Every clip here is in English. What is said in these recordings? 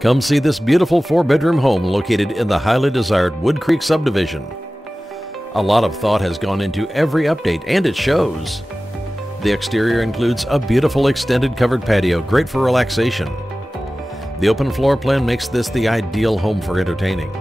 Come see this beautiful four bedroom home located in the highly desired Woodcreek subdivision. A lot of thought has gone into every update and it shows. The exterior includes a beautiful extended covered patio, great for relaxation. The open floor plan makes this the ideal home for entertaining.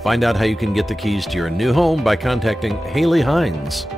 Find out how you can get the keys to your new home by contacting Haley Hinds.